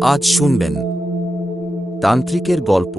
আজ শুনবেন তান্ত্রিকের গল্প।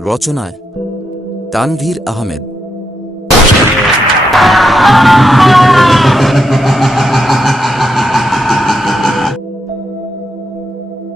রচনায় তানভীর আহমেদ।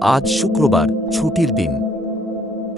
আজ শুক্রবার, ছুটির দিন।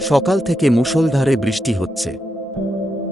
সকাল থেকে মুষলধারে বৃষ্টি হচ্ছে।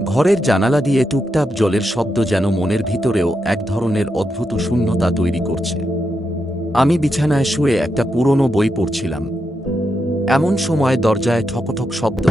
ঘরের জানালা দিয়ে টুকটাপ জলের শব্দ যেন মনের ভিতরেও এক ধরনের অদ্ভুত শূন্যতা তৈরি করছে। আমি বিছানায় শুয়ে একটা পুরনো বই পড়ছিলাম। এমন সময় দরজায় ঠকঠক শব্দ।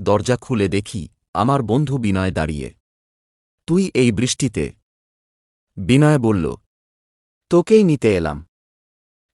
দরজা খুলে দেখি, আমার বন্ধু বিনয় দাঁড়িয়ে। তুই এই বৃষ্টিতে? বিনয় বলল, তোকেই নিতে এলাম।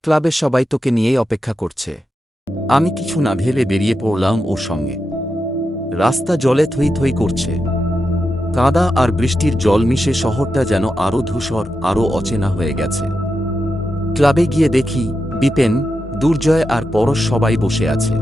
ক্লাবের সবাই তোকে নিয়েই অপেক্ষা করছে। আমি কিছু না ভেবে বেরিয়ে পড়লাম ওর সঙ্গে। রাস্তা জলে থই থই করছে। কাদা আর বৃষ্টির জল মিশে শহরটা যেন আরও ধূসর আরও অচেনা হয়ে গেছে। ক্লাবে গিয়ে দেখি বিপেন দুর্জয় আর পরশ সবাই বসে আছে।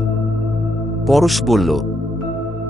পরশ বলল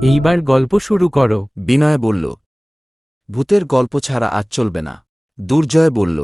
এইবার গল্প শুরু করো। বিনয় বলল ভূতের গল্প ছাড়া আজ চলবে না। দুর্জয় বলল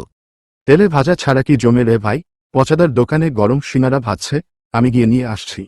তেলে ভাজা ছাড়া কি জমে রে ভাই? পচাদার দোকানে গরম সিঙ্গারা ভাজছে আমি গিয়ে নিয়ে আসছি।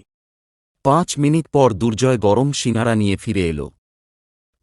পাঁচ মিনিট পর দুর্জয় গরম সিঙারা নিয়ে ফিরে এলো।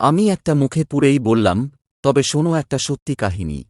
আমি একটা মুখে পুরেই বললাম, তবে শোনো একটা সত্যি কাহিনী।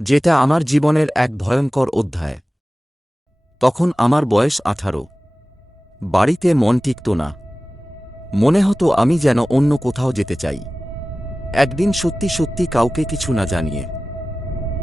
যেটা আমার জীবনের এক ভয়ঙ্কর অধ্যায়। তখন আমার বয়স আঠারো। বাড়িতে মন টিকত না। মনে হতো আমি যেন অন্য কোথাও যেতে চাই। একদিন সত্যি সত্যি কাউকে কিছু না জানিয়ে,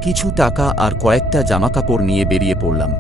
কিছু টাকা আর কয়েকটা জামাকাপড় নিয়ে বেরিয়ে পড়লাম।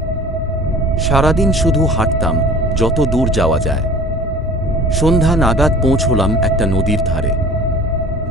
সারাদিন শুধু হাঁটতাম, যত দূর যাওয়া যায়। সন্ধ্যা নাগাদ পৌঁছলাম একটা নদীর ধারে।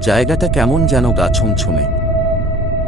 জায়গাটা কেমন যেন গা ছমছমে।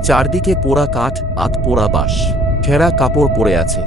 চারদিকে পোড়া কাঠ আত পোড়া বাঁশ ছেঁড়া কাপড় পরে আছে।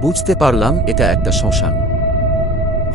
বুঝতে পারলাম এটা একটা শ্মশান।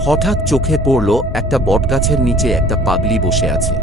হঠাৎ চোখে পড়ল একটা বটগাছের নিচে একটা পাগলি বসে আছে।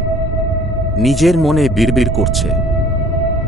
নিজের মনে বিড়বিড় করছে।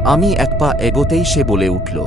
আমি এক পা এগোতেই সে বলে উঠল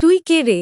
তুই কে রে?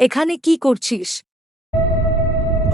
এখানে কি করছিস?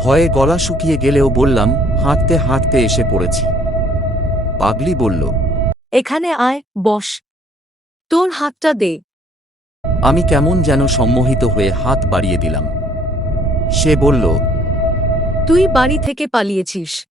ভয়ে গলা শুকিয়ে গেলেও বললাম হাঁটতে হাঁটতে এসে পড়েছি। পাগলি বলল এখানে আয় বস। তোর হাতটা দে। আমি কেমন যেন সম্মোহিত হয়ে হাত বাড়িয়ে দিলাম। সে বলল তুই বাড়ি থেকে পালিয়েছিস।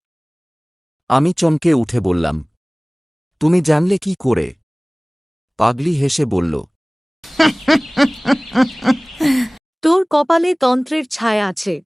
আমি চমকে উঠে বললাম তুমি জানলে কি করে? পাগলি হেসে বলল তোর কপালে তন্ত্রের ছায়া আছে।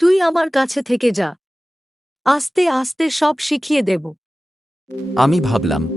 তুই আমার কাছে থেকে যা। আস্তে আস্তে সব শিখিয়ে দেব। আমি ভাবলাম,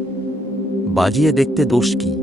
বাজিয়ে দেখতে দোষ কি?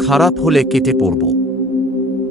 খারাপ হলে কেটে পড়ব।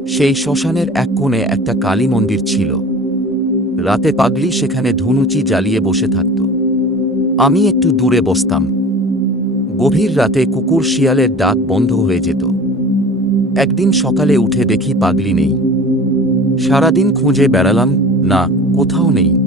সেই শ্মশানের এক কোণে একটা কালী মন্দির ছিল। রাতে পাগলি সেখানে ধুনুচি জ্বালিয়ে বসে থাকত। আমি একটু দূরে বসতাম। গভীর রাতে কুকুর শিয়ালের ডাক বন্ধ হয়ে যেত। একদিন সকালে উঠে দেখি পাগলি নেই। সারাদিন খুঁজে বেড়ালাম, না, কোথাও নেই।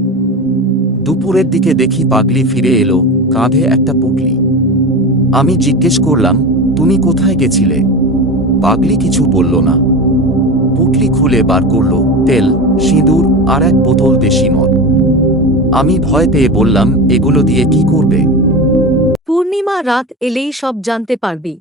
দুপুরের দিকে দেখি পাগলি ফিরে এলো কাঁধে একটা পুটলি। আমি জিজ্ঞেস করলাম তুমি কোথায় গেছিলে? পাগলি কিছু বলল না। পুটলি খুলে বার করল তেল সিঁদুর আর এক বোতল দেশি মদ। আমি ভয় পেয়ে বললাম এগুলো দিয়ে কি করবে? পূর্ণিমা রাত এলেই সব জানতে পারবি।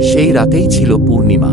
সেই রাতেই ছিল পূর্ণিমা।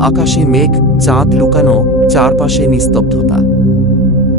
আকাশে মেঘ চাঁদ লুকানো চারপাশে নিস্তব্ধতা।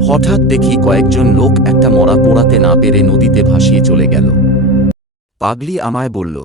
হঠাৎ দেখি কয়েকজন লোক একটা মরা পোড়াতে না পেরে নদীতে ভাসিয়ে চলে গেল। পাগলি আমায় বলল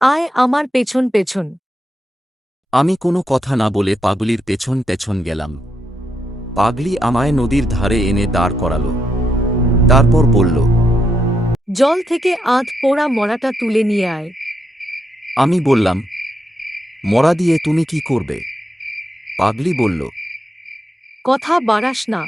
আয় আমার পেছন পেছন। আমি কোনো কথা না বলে পাগলির পেছন পেছন গেলাম। পাগলি আমায় নদীর ধারে এনে দাঁড় করালো। তারপর বলল জল থেকে আধ পোড়া মরাটা তুলে নিয়ে আয়। আমি বললাম মরা দিয়ে তুমি কি করবে? পাগলি বলল কথা বাড়াস না।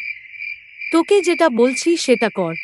তোকে যেটা বলছি সেটা কর।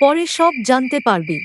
পরে সব জানতে পারবি।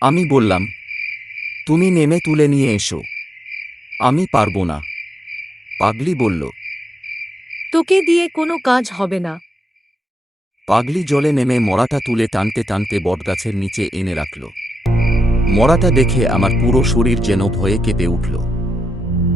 আমি বললাম তুমি নেমে তুলে নিয়ে এসো। আমি পারব না। পাগলি বলল তোকে দিয়ে কোনো কাজ হবে না। পাগলি জলে নেমে মরাটা তুলে টানতে টানতে বটগাছের নিচে এনে রাখল। মরাটা দেখে আমার পুরো শরীর যেন ভয়ে কেঁপে উঠল।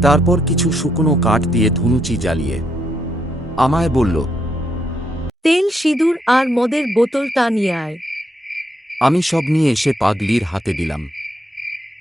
তারপর কিছু শুকনো কাঠ দিয়ে ধুনুচি জ্বালিয়ে আমায় বলল তেল, সিঁদুর আর মদের বোতলটা নিয়ে আয়। আমি সব নিয়ে এসে পাগলির হাতে দিলাম।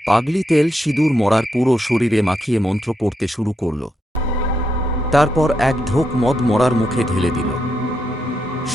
পাগলি তেল, সিঁদুর, মরার পুরো শরীরে মাখিয়ে মন্ত্র পড়তে শুরু করল। তারপর এক ঢোক মদ মরার মুখে ঢেলে দিল।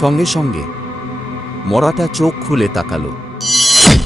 সঙ্গে সঙ্গে মরাটা চোখ খুলে তাকালো।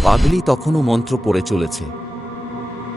পাগলি তখনও মন্ত্র পড়ে চলেছে।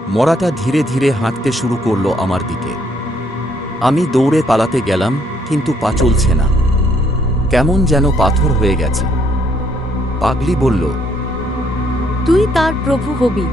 মরাটা ধীরে ধীরে হাঁটতে শুরু করল আমার দিকে। আমি দৌড়ে পালাতে গেলাম, কিন্তু পা চলছে না। কেমন যেন পাথর হয়ে গেছে। পাগলি বলল তুই তার প্রভু হবি।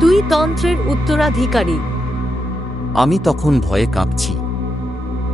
তুই তন্ত্রের উত্তরাধিকারী। আমি তখন ভয়ে কাঁপছি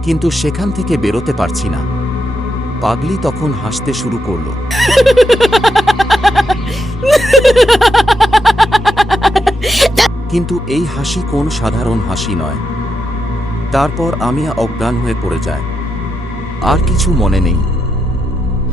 কিন্তু সেখান থেকে বেরোতে পারছি না। পাগলি তখন হাসতে শুরু করল। কিন্তু এই হাসি কোন সাধারণ হাসি নয়। তারপর আমি অজ্ঞান হয়ে পড়ে যায়। আর কিছু মনে নেই।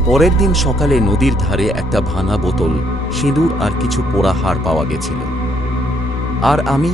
পরের দিন সকালে নদীর ধারে একটা ভাঙা বোতল, সিঁদুর আর কিছু পোড়া হাড় পাওয়া গেছিল। আর আমি?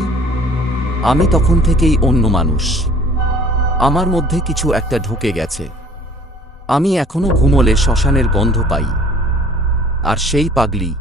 আমি তখন থেকেই অন্য মানুষ। আমার মধ্যে কিছু একটা ঢুকে গেছে। আমি এখনও ঘুমলে শ্মশানের গন্ধ পাই। আর সেই পাগলি।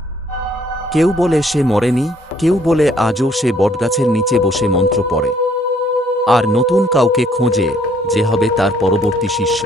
কেউ বলে সে মরেনি, কেউ বলে আজও সে বটগাছের নিচে বসে মন্ত্র পড়ে। আর নতুন কাউকে খোঁজে যে হবে তার পরবর্তী শিষ্য।